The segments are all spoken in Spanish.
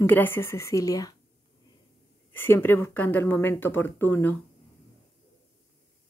Gracias Cecilia, siempre buscando el momento oportuno,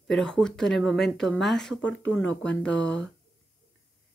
pero justo en el momento más oportuno cuando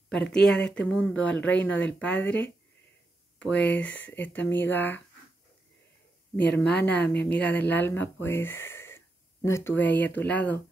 partías de este mundo al reino del Padre, pues esta amiga, mi hermana, mi amiga del alma, pues no estuve ahí a tu lado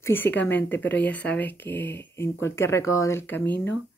físicamente, pero ya sabes que en cualquier recodo del camino,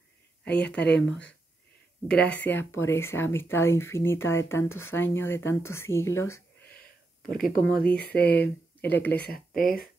ahí estaremos Gracias por esa amistad infinita de tantos años, de tantos siglos, porque como dice el eclesiastés,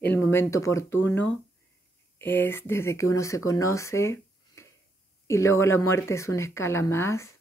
el momento oportuno es desde que uno se conoce y luego la muerte es una escala más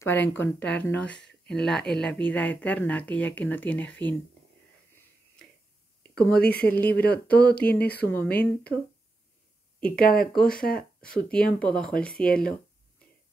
para encontrarnos en la, en la vida eterna, aquella que no tiene fin. Como dice el libro, todo tiene su momento y cada cosa su tiempo bajo el cielo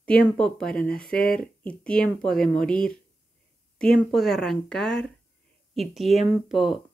tiempo para nacer y tiempo de morir, tiempo de arrancar y tiempo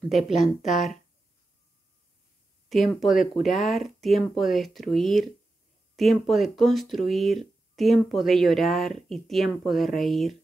de plantar, tiempo de curar, tiempo de destruir, tiempo de construir, tiempo de llorar y tiempo de reír,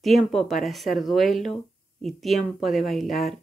tiempo para hacer duelo y tiempo de bailar,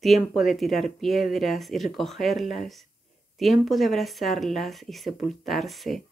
tiempo de tirar piedras y recogerlas, tiempo de abrazarlas y sepultarse,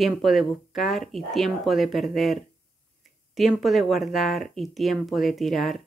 tiempo de buscar y tiempo de perder, tiempo de guardar y tiempo de tirar,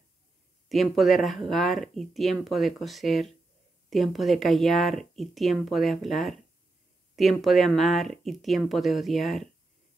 tiempo de rasgar y tiempo de coser, tiempo de callar y tiempo de hablar, tiempo de amar y tiempo de odiar,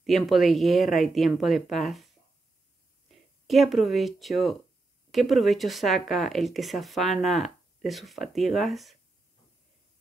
tiempo de guerra y tiempo de paz. ¿Qué aprovecho, qué provecho saca el que se afana de sus fatigas?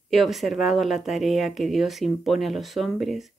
He observado la tarea que Dios impone a los hombres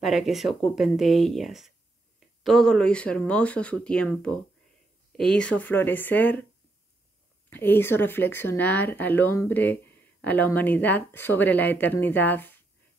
para que se ocupen de ellas. Todo lo hizo hermoso a su tiempo e hizo florecer e hizo reflexionar al hombre, a la humanidad sobre la eternidad,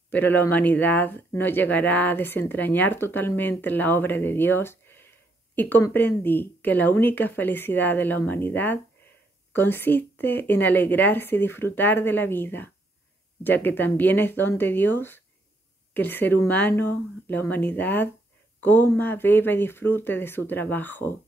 pero la humanidad no llegará a desentrañar totalmente la obra de Dios y comprendí que la única felicidad de la humanidad consiste en alegrarse y disfrutar de la vida, ya que también es don de Dios que el ser humano, la humanidad, coma, beba y disfrute de su trabajo.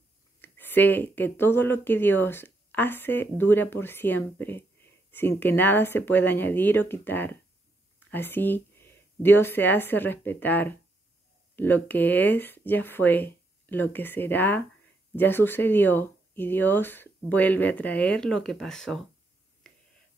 Sé que todo lo que Dios hace dura por siempre, sin que nada se pueda añadir o quitar. Así, Dios se hace respetar. Lo que es ya fue, lo que será ya sucedió y Dios vuelve a traer lo que pasó.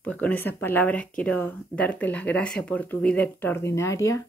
Pues con esas palabras quiero darte las gracias por tu vida extraordinaria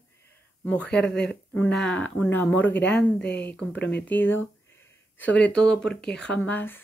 mujer de una, un amor grande y comprometido, sobre todo porque jamás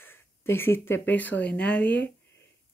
te hiciste peso de nadie,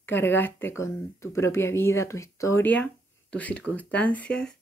cargaste con tu propia vida, tu historia, tus circunstancias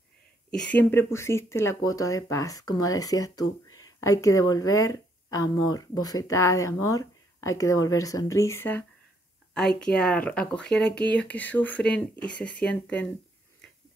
y siempre pusiste la cuota de paz, como decías tú, hay que devolver amor, bofetada de amor, hay que devolver sonrisa, hay que acoger a aquellos que sufren y se sienten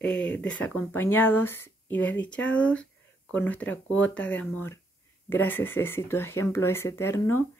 eh, desacompañados y desdichados con nuestra cuota de amor. Gracias, si tu ejemplo es eterno,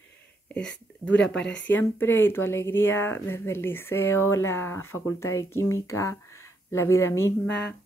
es, dura para siempre y tu alegría desde el liceo, la facultad de química, la vida misma,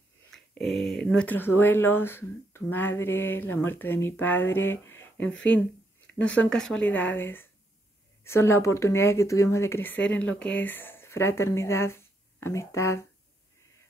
eh, nuestros duelos, tu madre, la muerte de mi padre, en fin, no son casualidades, son las oportunidades que tuvimos de crecer en lo que es fraternidad, amistad.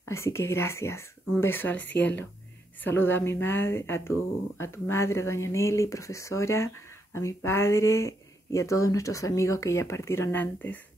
Así que gracias, un beso al cielo. Saluda a mi madre, a tu, a tu madre, doña Nelly, profesora, a mi padre y a todos nuestros amigos que ya partieron antes.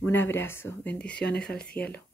Un abrazo, bendiciones al cielo.